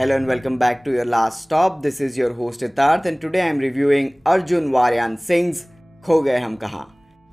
Hello and welcome back to your last stop. This is your host Itarth and today I am reviewing Arjun Varain Singh's Kho Gaye Hum Kahan.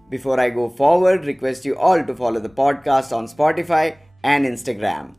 Before I go forward, request you all to follow the podcast on Spotify and Instagram.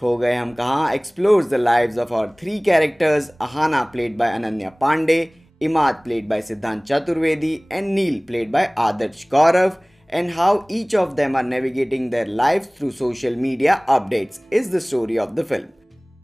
Kho Gaye Hum Kahan explores the lives of our three characters Ahana played by Ananya Panday, Imad played by Siddhant Chaturvedi and Neil played by Adarsh Gaurav and how each of them are navigating their lives through social media updates is the story of the film.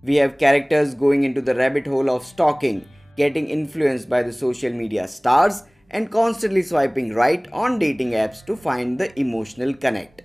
We have characters going into the rabbit hole of stalking, getting influenced by the social media stars, and constantly swiping right on dating apps to find the emotional connect.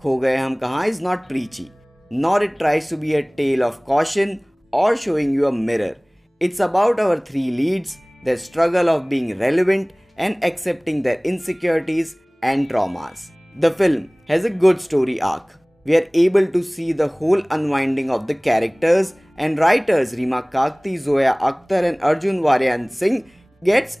Kho Gaye Hum Kahan is not preachy, nor it tries to be a tale of caution or showing you a mirror. It's about our three leads, their struggle of being relevant and accepting their insecurities and traumas. The film has a good story arc we are able to see the whole unwinding of the characters and writers Reema Kagti, Zoya Akhtar and Arjun Varain Singh gets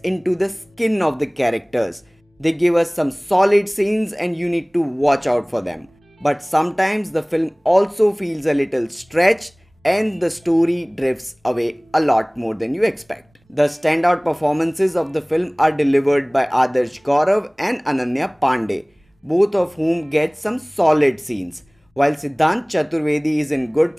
into the skin of the characters. They give us some solid scenes and you need to watch out for them. But sometimes the film also feels a little stretched and the story drifts away a lot more than you expect. The standout performances of the film are delivered by Adarsh Gaurav and Ananya Panday, both of whom get some solid scenes while Siddhant Chaturvedi is in good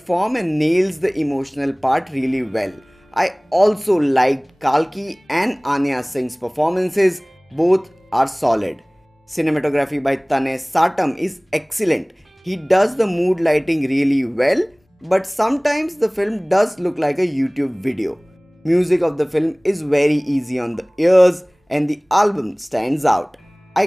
form and nails the emotional part really well. I also liked Kalki and Anya Singh's performances, both are solid. Cinematography by Tanay Satam is excellent. He does the mood lighting really well, but sometimes the film does look like a YouTube video. Music of the film is very easy on the ears and the album stands out. I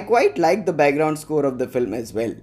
quite like the background score of the film as well.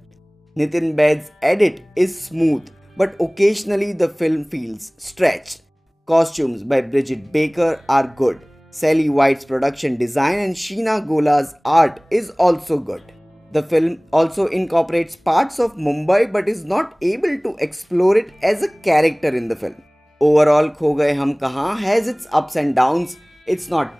Nitin Baid's edit is smooth, but occasionally the film feels stretched. Costumes by Bridget Baker are good. Sally White's production design and Sheena Gola's art is also good. The film also incorporates parts of Mumbai but is not able to explore it as a character in the film. Overall, Kho Gaye Hum has its ups and downs. It's not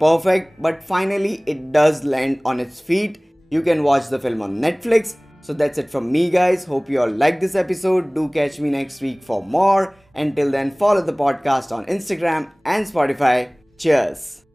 perfect, but finally it does land on its feet. You can watch the film on Netflix so that's it from me guys. Hope you all like this episode. Do catch me next week for more. Until then, follow the podcast on Instagram and Spotify. Cheers.